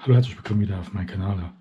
Hallo, herzlich willkommen wieder auf meinem Kanal.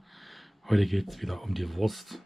Heute geht es wieder um die Wurst.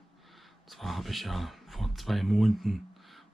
Und zwar habe ich ja vor zwei Monaten,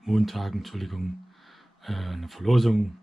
Montagen, Entschuldigung, äh, eine Verlosung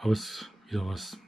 aus, wieder was,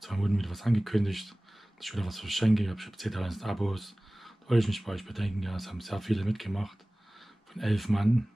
zwei Monaten wieder was angekündigt, dass ich wieder was verschenke. Ich habe 10.000 Abos. Da wollte ich mich bei euch bedenken, ja, es haben sehr viele mitgemacht, von elf Mann.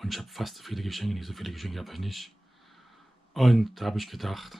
Und ich habe fast so viele Geschenke, nicht so viele Geschenke habe ich nicht. Und da habe ich gedacht,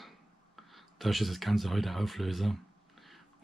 da ich das Ganze heute auflöse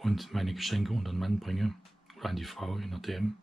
und meine Geschenke unter den Mann bringe oder an die Frau, je nachdem.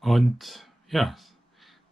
Und ja,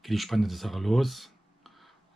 geht die spannende Sache los.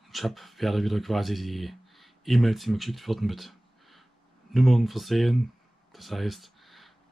Und ich habe, werde wieder quasi die E-Mails, die mir geschickt wurden, mit Nummern versehen. Das heißt,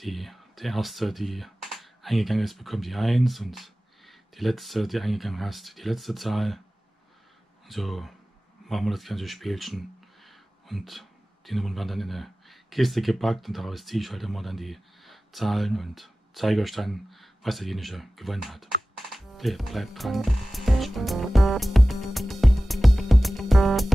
die, die erste, die eingegangen ist, bekommt die 1 und die letzte, die eingegangen hast, die letzte Zahl. Und so machen wir das ganze Spielchen. Und die Nummern werden dann in eine Kiste gepackt und daraus ziehe ich halt immer dann die Zahlen und zeige euch dann, was derjenige gewonnen hat. Okay, bleibt dran.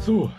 So,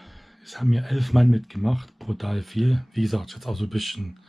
es haben mir elf Mann mitgemacht, brutal viel. Wie gesagt, jetzt auch so ein bisschen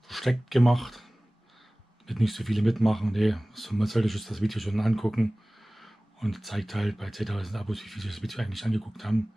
versteckt gemacht, mit nicht so viele mitmachen. Nee, man sollte sich das Video schon angucken und zeigt halt bei 10.000 Abos, wie viele das Video eigentlich angeguckt haben.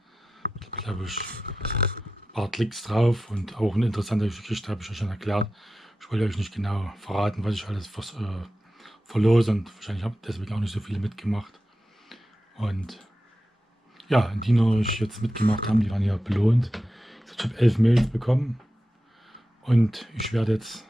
Ich glaube, ich ein paar Klicks drauf und auch eine interessante Geschichte habe ich euch schon erklärt. Ich wollte euch nicht genau verraten, was ich alles vers äh, verlose und wahrscheinlich habe deswegen auch nicht so viele mitgemacht. Und ja, die, die jetzt mitgemacht haben, die waren ja belohnt. Ich habe elf Mails bekommen und ich werde jetzt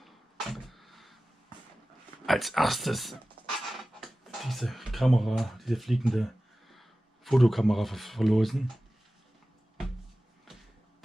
als erstes diese Kamera, diese fliegende Fotokamera verlosen.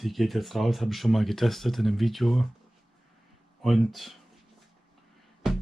Die geht jetzt raus, habe ich schon mal getestet in einem Video und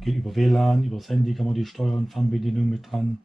geht über WLAN, über das Handy kann man die steuern, Fernbedienung mit dran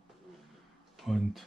und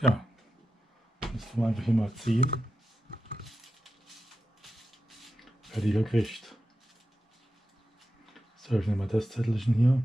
ja, das kann man einfach hier mal ziehen. Wer die hier kriegt. So, ich nehme mal das Zettelchen hier.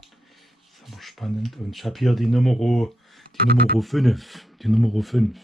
Das ist aber spannend. Und ich habe hier die Nummer, die Nummer 5. Die Nummer 5.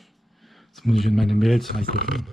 Jetzt muss ich in meine Mails reingucken.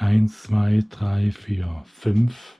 1, 2, 3, 4, 5.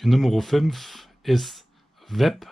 Die Nummer 5 ist Web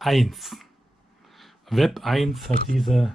1. Web 1 hat diese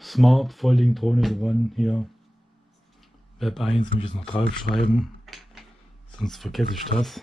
Smart Folding Drohne gewonnen hier. Web 1 muss ich jetzt noch draufschreiben, sonst vergesse ich das.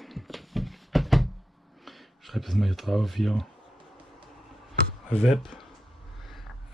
Ich schreibe das mal hier drauf hier. Web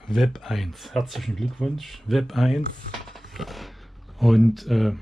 Web 1. Herzlichen Glückwunsch. Web 1. Und äh,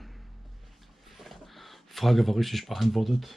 Frage war richtig beantwortet.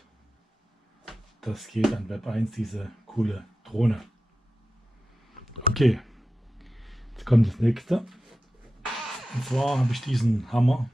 Das geht an Web 1, diese coole Drohne. Okay, jetzt kommt das nächste. Und zwar habe ich diesen Hammer.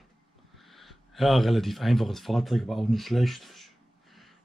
Ja, relativ einfaches Fahrzeug, aber auch nicht schlecht.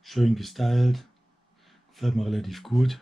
Schön gestylt. Gefällt mir relativ gut.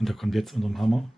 Und der kommt jetzt unter dem Hammer.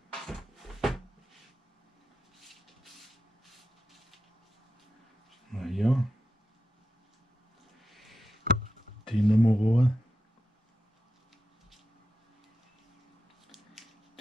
Na hier. Die Nummer.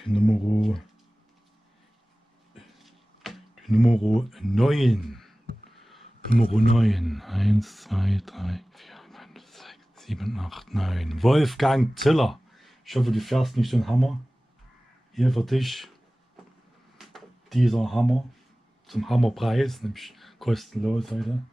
Die Nummer Nummer 9. Nummer 9. 1, 2, 3, 4, 5, 6, 7, 8, 9. Wolfgang Ziller. Ich hoffe, du fährst nicht einen Hammer. Hier für dich dieser Hammer zum Hammerpreis, nämlich kostenlos heute.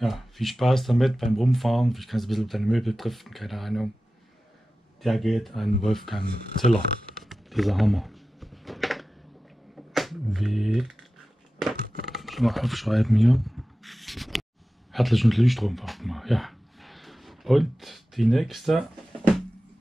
Ja, viel Spaß damit beim Rumfahren. Vielleicht kannst du ein bisschen deine Möbel driften, keine Ahnung. Der geht an Wolfgang Ziller, dieser Hammer. W. Schon mal aufschreiben hier. Herzlichen Glühstrom mal. Ja. Und die nächste,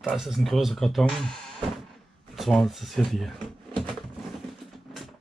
das ist ein größer Karton. Und zwar ist das hier die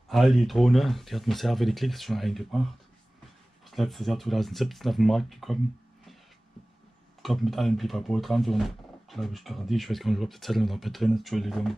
Aldi-Drohne. Die hat mir sehr viele Klicks schon eingebracht. Das letztes Jahr 2017 auf den Markt gekommen. Kommt mit allen Pipapo dran für, glaube ich, Garantie. Ich weiß gar nicht, ob der Zettel noch mit drin ist. Entschuldigung.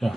Ja,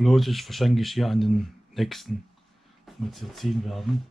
Flotig verschenke ich hier an den nächsten, die wir ziehen werden.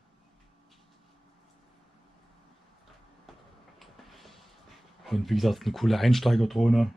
Und wie gesagt, eine coole Einsteigerdrohne.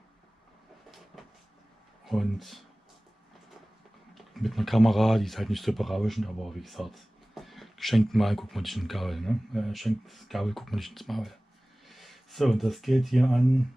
Und mit einer Kamera, die ist halt nicht so berauschend, aber wie gesagt, geschenkt Mal guckt man nicht in den Gaul. Ne? Äh, geschenkt Gaul guckt man nicht ins Maul. So, und das geht hier an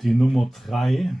die Nummer 3.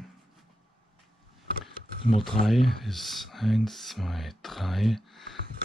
Nummer 3 ist 1, 2, 3.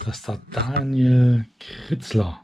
Das ist der Daniel Kritzler.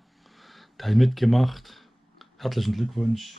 Der hat mitgemacht. Herzlichen Glückwunsch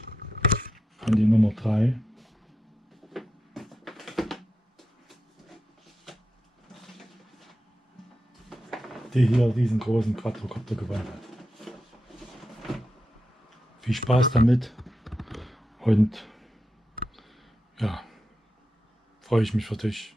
an die Nummer 3. Die hier diesen großen Quadrocopter gewonnen hat. Viel Spaß damit und ja, freue ich mich für dich.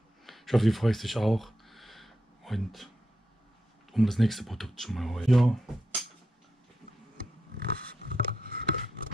Ich hoffe, du freust dich auch und um das nächste Produkt schon mal holen. Hier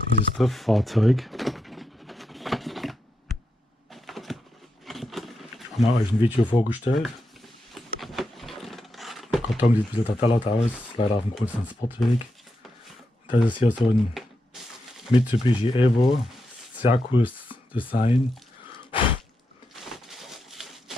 dieses Trifffahrzeug. Ich habe mal euch ein Video vorgestellt. Der Karton sieht ein bisschen verdallert aus, leider auf dem großen Transportweg. Das ist hier so ein Mitsubishi Evo, sehr cooles Design.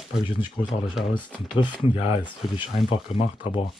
Packe ich jetzt nicht großartig aus. Zum Driften, ja, ist wirklich einfach gemacht, aber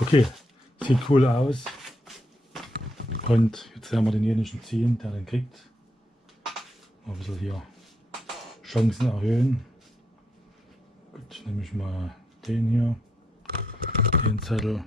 okay, sieht cool aus. Und jetzt werden wir denjenigen ziehen, der den kriegt. Mal ein bisschen hier Chancen erhöhen. Gut, nehme ich mal den hier, den Zettel.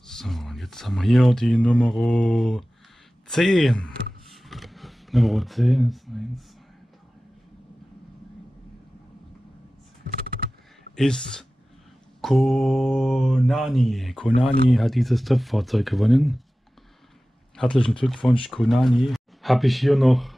So, und jetzt haben wir hier die Nummer 10. Nummer 10 ist 1, ist Konani. Konani hat dieses Töpffahrzeug gewonnen. Herzlichen Glückwunsch, Konani. Habe ich hier noch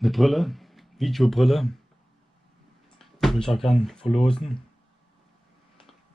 eine Brille, Videobrille. Will ich auch gern verlosen.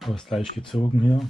Aber ist gleich gezogen hier.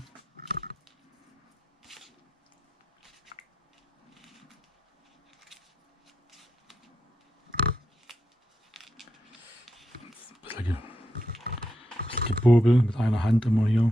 Gepobel mit einer Hand immer hier.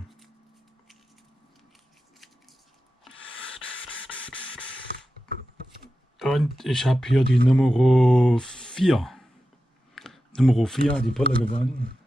Und ich habe hier die Nummer 4. Nummer 4, die Brille gewonnen.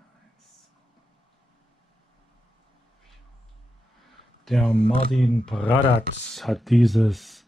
Der Martin Pradatz hat dieses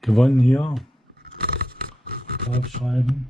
gewonnen hier. Draufschreiben.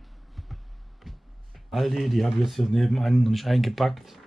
Aldi, die habe ich jetzt hier nebenan noch nicht eingepackt.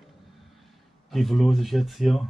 Die verlose ich jetzt hier.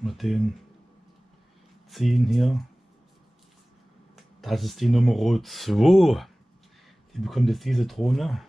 Mal den ziehen hier. Das ist die Nummer 2. Die bekommt jetzt diese Drohne.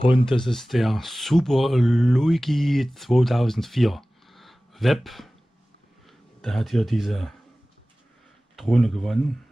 Und das ist der Super Luigi 2004 Web. Der hat hier diese Drohne gewonnen.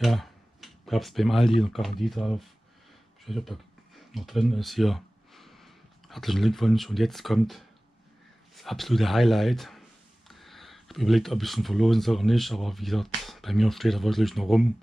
Ja, gab es beim Aldi noch Garantie drauf. Ich weiß nicht, ob da noch drin ist hier. Herzlichen Glückwunsch. Und jetzt kommt das absolute Highlight. Ich habe überlegt, ob ich es schon verlosen soll oder nicht. Aber wie gesagt, bei mir steht er wirklich noch rum.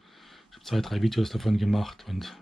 Ich habe zwei, drei Videos davon gemacht und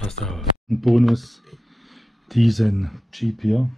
passt da ein Bonus. Diesen Jeep hier.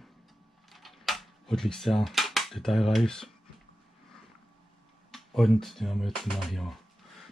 Wirklich sehr detailreich. Und den haben wir jetzt mal hier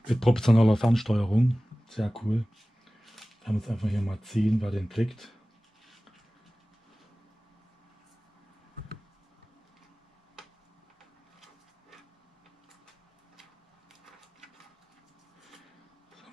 mit professioneller Fernsteuerung. Sehr cool. Kann es einfach hier mal ziehen, wer den kriegt.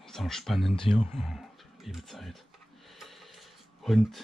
Das ist auch spannend hier. Oh, liebe Zeit. Und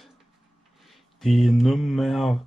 die Nummer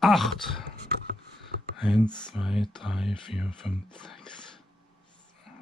8. 1, 2, 3, 4, 5, 6.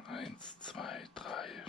1, 2, 3, 4, 5, 6,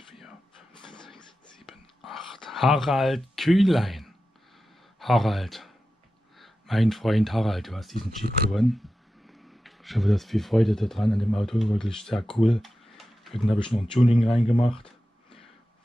7, 8. Harald Kühnlein. Harald. Mein Freund Harald, du hast diesen Jeep gewonnen. Ich hoffe, du hast viel Freude daran an dem Auto. Wirklich sehr cool. Hinten habe ich noch ein Tuning reingemacht.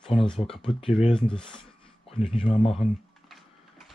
Vorne das war kaputt gewesen. Das konnte ich nicht mehr machen.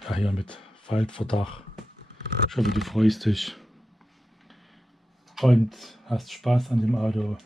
Ja, hier mit Faltverdach. Ich hoffe, du freust dich. Und hast Spaß an dem Auto.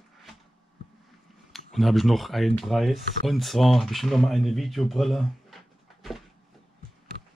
Und habe ich noch einen Preis. Und zwar habe ich hier nochmal eine Videobrille,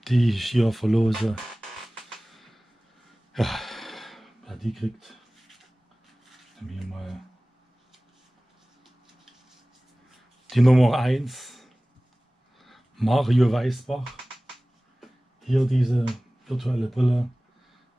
die ich hier verlose. Ja, wer die kriegt, hier mal die Nummer 1, Mario Weißbach. Hier diese virtuelle Brille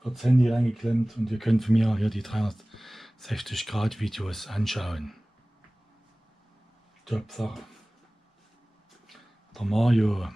wird das Handy reingeklemmt und ihr könnt von mir hier die 360 Grad Videos anschauen. Top-Sache. Der Mario.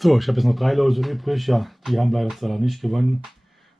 So, ich habe jetzt noch drei Lose übrig. Ja, die haben leider nicht gewonnen.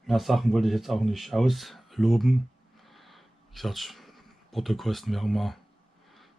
Mehr Sachen wollte ich jetzt auch nicht ausloben. Wie gesagt, Portokosten, auch immer,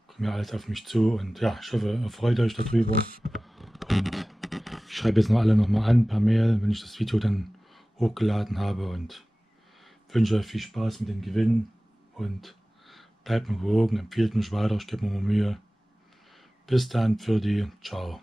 kommen ja alles auf mich zu. Und ja, ich hoffe, ihr freut euch darüber. Und ich schreibe jetzt noch alle nochmal an per Mail, wenn ich das Video dann hochgeladen habe. Und wünsche euch viel Spaß mit dem Gewinn. Und Bleibt mir gewogen, empfiehlt mich weiter, ich gebe mir Mühe. Bis dann für die. Ciao.